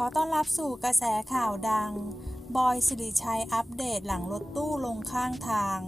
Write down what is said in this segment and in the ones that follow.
ขอต้อนรับสู่กระแสข่าวดัง บอยสิริชัยอัปเดตหลังรถตู้ลงข้างทาง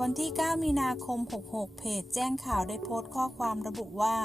วันที่ 9 มีนาคม 66 เพจแจ้งข่าวได้โพสต์ข้อความระบุว่า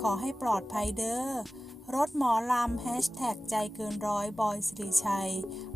ขอให้ปลอดภัยเด้อ รถหมอลำแฮชแท็กใจเกินร้อยบอยสิริชัย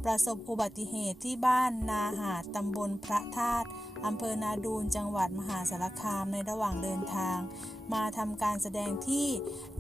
ประสบอุบัติเหตุที่บ้านนาหาดตำบลพระธาตุอำเภอนาดูนจังหวัดมหาสารคามในระหว่างเดินทาง มาทำการแสดงที่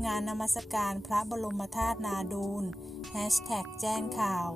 งานนมัสการพระบรมธาตุนาดูนแฮชแท็กแจ้งข่าว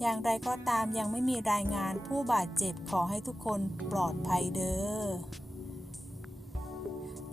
อย่างไรก็ตามยังไม่มีรายงานผู้บาดเจ็บขอให้ทุกคนปลอดภัยเด้อ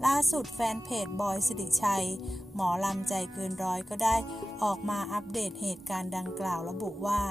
ล่าสุดแฟนเพจบอยสิริชัย หมอลำใจเกินร้อยก็ได้ออกมาอัปเดตเหตุการณ์ดังกล่าวระบุว่า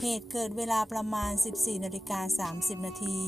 เหตุเกิดเวลาประมาณ 14นาฬิกา30 นาที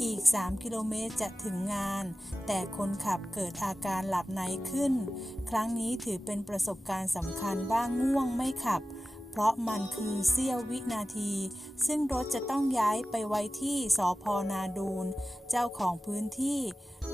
อีก 3 กิโลเมตรจะถึงงาน แต่คนขับเกิดอาการหลับในขึ้น ครั้งนี้ถือเป็นประสบการณ์สำคัญว่าง่วงไม่ขับ เพราะมันคือเสี้ยววินาที ซึ่งรถจะต้องย้ายไปไว้ที่สพนาดูน เจ้าของพื้นที่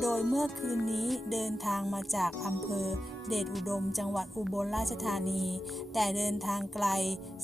โดยเมื่อคืนนี้เดินทางมาจากอำเภอ เดชอุดมจังหวัดอุบลราชธานี แต่เดินทางไกล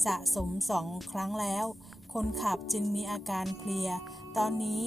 สะสมสองครั้งแล้ว คนขับจึงมีอาการเพลีย ตอนนี้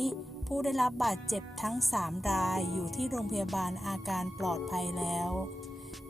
ผู้ได้รับบาดเจ็บทั้ง 3 รายอยู่ที่โรงพยาบาลอาการปลอดภัยแล้ว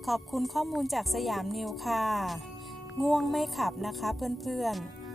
ขอบคุณข้อมูลจากสยามนิวค่ะ ง่วงไม่ขับนะคะเพื่อนๆ